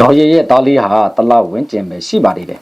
ဒေါ်ရရဲ့သားလေးဟာတလဝင်းကျင်ပဲရှိပါသေးတယ်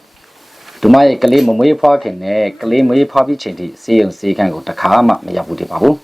ဒူမရဲ့ကလေးမမွေးဖွားခင်နဲ့ကလေးမွေးဖွားပြီးချိန်ထိစေယုံစေခန်းကိုတခါမှမရောက်ဘူးတည်ပါဘူး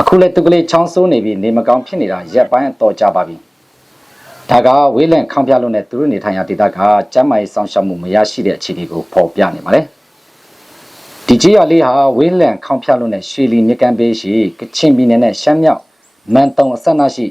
အခုလည်းသူကလေးချောင်းဆိုးနေပြီးနေမကောင်းဖြစ်နေတာရက်ပိုင်းတော့ကြပါပြီဒါကဝေးလန့်ခေါင်းပြလို့နဲ့သူတို့နေထိုင်ရာဒေသကကျမ်းမာရေးစောင့်ရှောက်မှုမရရှိတဲ့အခြေအနေကိုပေါ်ပြနေပါတယ်ဒီကြီးရလေးဟာဝေးလန့်ခေါင်းပြလို့နဲ့ရွှေလီမြကမ်းပေးရှိကချင်ပြည်နယ်နဲ့ရှမ်းမြောက်မန်တုံအဆက်အနရှိ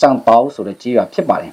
ကြံပေါဆိုတဲ့ကြီးရဖြစ်ပါတယ်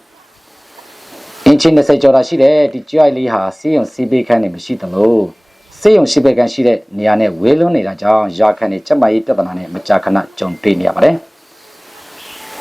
အချင်း20ကျော်တာရှိတယ်ဒီကြွိုက်လေးဟာစေးရုံစီးပေးခန်းနေမရှိသလိုစေးရုံရှိပေးခန်းရှိတဲ့နေရာနဲ့ဝေးလွန်းနေတာကြောင့်ရာခန့်နဲ့ချက်မကြီးပြဿနာနဲ့မကြာခဏကြုံတွေ့နေရပါတယ်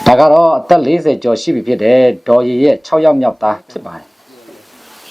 ဒါကတော့အသက်40ကျော်ရှိပြီဖြစ်တဲ့ဒေါ်ရီရဲ့6ရောက်မြောက်သားဖြစ်ပါတယ်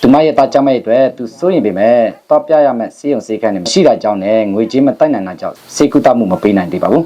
သူမရဲ့တာကြမဲ့အတွက်သူစိုးရင်ပေမဲ့တော့ပြရမယ့်စေးရုံစေးခန်းနေမရှိတာကြောင့်နဲ့ငွေကြေးမတိုက်နိုင်တာကြောင့်စေးကုသမှုမပေးနိုင်သေးပါဘူး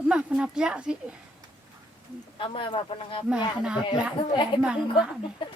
အမကနာပြစီ အမေမပနငါမခနာပြအဲ့မခနာ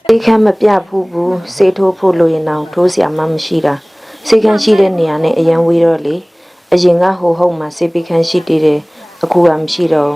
စိတ်ခံမပြဘူးဘူးစေထိုးဖို့လိုရင်တော့ထိုးစရာမှမရှိတာစိတ်ခံရှိတဲ့နေရာနဲ့အရန်ဝေးတော့လေအရင်ကဟိုဟုတ်မှစေပိခံရှိတည်တယ်အခုကမရှိတော့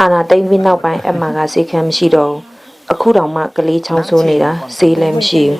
အာနာတိမ့်ပြီးနောက်ပိုင်းအမကစေခံမရှိတော့အခုတောင်မှကလေးချောင်းဆိုးနေတာစေးလည်းမရှိဘူး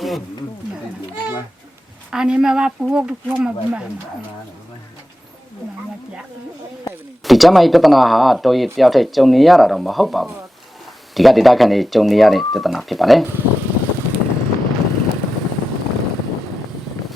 အာနေမဘာပူဟုတ်ပူမဘာမဘာမပြ ဒီကျမ်းမာရေးပြဿနာဟာတော်ရည်တယောက်တည်းကြုံနေရတာတော့မဟုတ်ပါဘူးဒီကဒေတာခန်တွေကြုံနေရတဲ့ပြဿနာဖြစ်ပါတယ်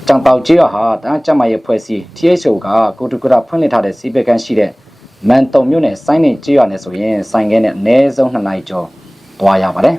ကြောင်ပေါကြီးရဟာတန်းကျမ်းမာရေးဖွဲ့စည်း THO ကကိုတူကရဖွင့်လှစ်ထားတဲ့စီပယ်ကန်ရှိတဲ့မန်တုံမြို့နယ်စိုင်းနေကြီးရနဲ့ဆိုရင်ဆိုင်ကဲနဲ့အနည်းဆုံး2နိုင်ကျော်သွားရပါတယ်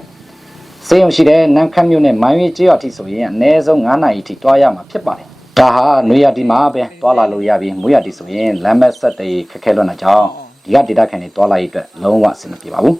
စေယုံရှိတဲ့နန်းခမ်းမြို့နယ်မိုင်းဝေးကြီးရအထိဆိုရင်အနည်းဆုံး9နိုင်အထိတွားရမှာဖြစ်ပါတယ် ဒါဟာနွေရတီမှာပဲတွားလာလို့ရပြီးမိုးရတီဆိုရင်လမ်းမဆက်တည်းခက်ခဲလွန်းတာကြောင့်ဒီကဒေတာခန်တွေတွားလာရေးအတွက်လုံးဝအဆင်မပြေပါဘူး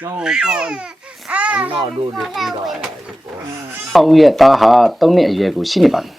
ကျောင်းကောင်းနော်တို့ဒီပြီးတော့။အောင်ဦးရဲ့သားဟာ၃နှစ်အရွယ်ကိုရှိနေပါပြီ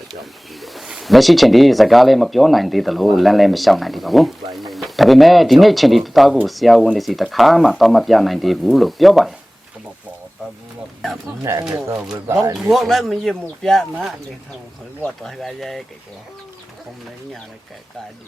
။လက်ရှိချိန်ဒီစကားလည်းမပြောနိုင်သေးသလိုလမ်းလည်းမလျှောက်နိုင်သေးပါဘူး။ဒါပေမဲ့ဒီနေ့ချိန်ဒီသားကိုဆရာဝန်တွေစီတခါမှတော့မပြနိုင်သေးဘူးလို့ပြောပါတယ် နဲ့တော့ဘယ်ပါ Bông ruột đấy mình chỉ một piạ mà để thằng khỏi ruột rồi cái dây cái của không lấy nhà này cái cái gì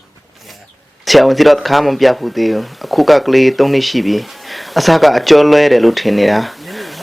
ဆရာဝန်စီတော့တစ်ခါမှမပြဘူးသေးဘူးအခုကကလေး၃နှစ်ရှိပြီအစကအကျော်လွဲတယ်လို့ထင်နေတာ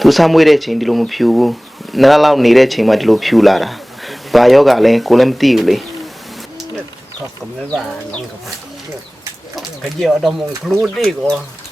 သူဆမ်းမွေးတဲ့ချိန်ဒီလိုမဖြူဘူးနရလောက်နေတဲ့ချိန်မှာဒီလိုဖြူလာတာဘာယောဂလဲကိုလည်းမသိဘူးလေ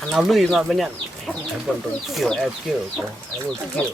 không có mấy bà nó không phải cái gì ở đâu mà lút đi của anh nào lùi mà bên nhận ai bọn tôi kiểu em kiểu của ai bọn kiểu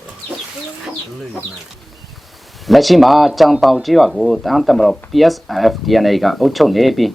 lùi mà ။လက်ရှိမှာကြံပေါကြီးရွာကိုတန်းတမတော် PSF DNA ကအုပ်ချုပ်နေပြီး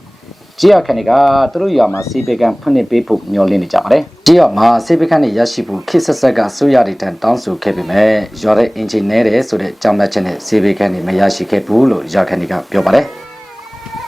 ကြီးရခဏကသူတို့ရွာမှာစီပေကန်ဖွင့်နေပေးဖို့မျှော်လင့်နေကြပါတယ်။ကြီးရွာမှာစီပေကန်တွေရရှိဖို့ခေတ်ဆက်ဆက်ကဆိုရတဲ့တန်တောင်းဆိုခဲ့ပေမဲ့ရွာတဲ့အင်ဂျင်နဲတယ်ဆိုတဲ့အကြောင်းပြချက်နဲ့စီပေကန်တွေမရရှိခဲ့ဘူးလို့ရွာခဏကပြောပါတယ်။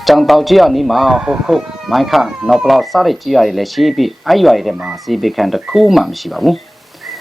ကြောင်တောက်ကြီးရနီးမှာဟိုခုတ်မိုင်းခနော်ပလောက်စတဲ့ကြီးရတွေလည်းရှိပြီးအဲ့ရွာတွေထဲမှာစီပေကန်တစ်ခုမှမရှိပါဘူး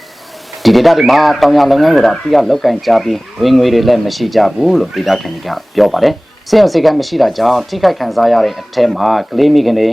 ။ဒီဒေတာတွေမှာတောင်ရလုပ်ငန်းကိုတော့တိရလောက်ကင်ကြပြီးဝင်ငွေတွေလည်းမရှိကြဘူးလို့ဒေတာခဏကပြောပါတယ်။စေအောင်စေကမ်းမရှိတာကြောင့်ထိခိုက်ခံစားရတဲ့အထက်မှာကလေးမိခင်တွေ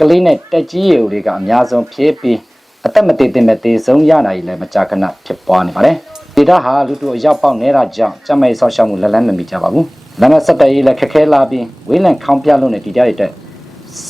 ကလေးနဲ့တက်ကြီးရေတွေကအများဆုံးဖြစ်ပြီးအသက်မတည်တင်မဲ့တေဆုံးရနိုင်လည်းမကြာခဏဖြစ်ပွားနေပါတယ်။ဒေတာဟာလူတို့အရောက်ပေါက်နေတာကြောင့်ကြမ်းမဲ့ဆောက်ရှောက်မှုလက်လန်းမမီကြပါဘူး။ ဒါမဲ့စက်တရေးလည်းခက်ခဲလာပြီးဝေးလံခေါင်းပြလို့နဲ့ဒီကြရတဲ့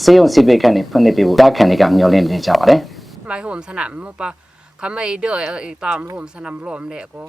စေယုံစီပေခန့်နေဖွင့်နေပေးဖို့တာခန့်တွေကမျှော်လင့်နေကြပါတယ်။မိုင်ဟုံစနမပခမေဒေအေတမ်လုံးစနမလုံးလေကို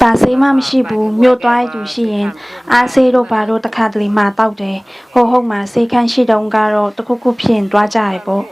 ပါစေးမှမရှိဘူးမြို့သွားရသူရှိရင်အားစေးတို့ဘာတို့တခါတလေမှတောက်တယ်ဟိုဟုတ်မှာစေးခန့်ရှိတုန်းကတော့တခုခုဖြစ်သွားကြရပေါ့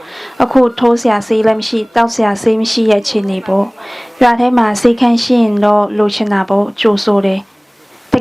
အခုထိုးစရာစေးလည်းမရှိတောက်စရာစေးမရှိရဲ့အခြေအနေပေါ့ရွာထဲမှာစေးခန့်ရှိရင်တော့လိုချင်တာပေါ့ကြိုးဆိုးတယ်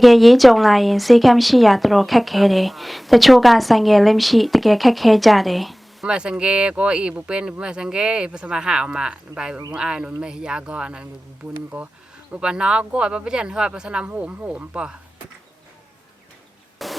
ကယ်ရေးကြုံလာရင်ဆေးခန်းမရှိရတော့ခက်ခဲတယ်။တချို့ကဆိုင်ငယ်လည်းမရှိတကယ်ခက်ခဲကြတယ်။ ไม่สังเกตก็อีบุเป็นไม่สังเกตภาษามาหามาใบมึงอายนุ่นไม่ยาก่อนนั่นบุญก็มุปนอกก็ไปไปเจนเฮาไปสนามโหมโหมปะ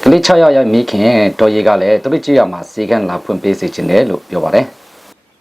ကလေး6ယောက်ရဲ့မိခင်တော်ရီကလည်းသူတို့ကြည့်ရမှာစီကံလာဖွင့်ပေးစေချင်တယ်လို့ပြောပါတယ်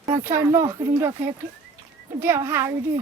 เราใช้นอกคือเราแค่เดี๋ยวหาอยู่ดิ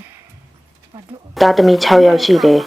ปัดดู သားသမီး6ယောက်ရှိတယ်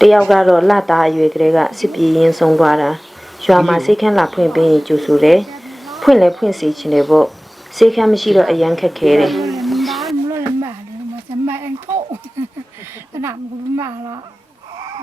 တယောက်ကတော့လှသားအရွယ်ကလေးကစစ်ပြေးရင်ဆုံးသွားတာရွာမှာစိတ်ခန့်လာဖွင့်ပေးရင်ကြိုဆိုတယ်ဖွင့်လဲဖွင့်စီချင်တယ်ပေါ့စိတ်ခန့်မရှိတော့အရန်ခက်ခဲတယ်买人口，那哪不买了？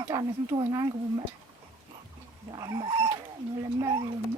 家里头做哪个不买？哪买？有人买有人买。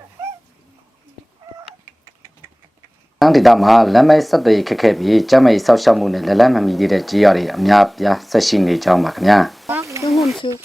တန်းဒေတာမှာလမ်းမဲဆက်သွယ်ခက်ခဲပြီးကျမ်းမဲဆောက်ရှောက်မှုနဲ့လက်လက်မမီသေးတဲ့ကြေးရတွေအများပြားဆက်ရှိနေကြောင်းပါခင်ဗျာ။ ngôn siêu.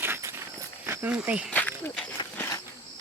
Ừ, tì.